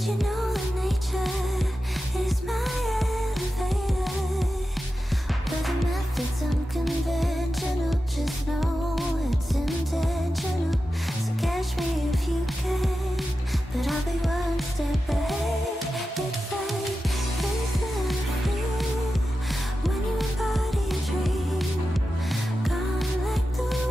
just know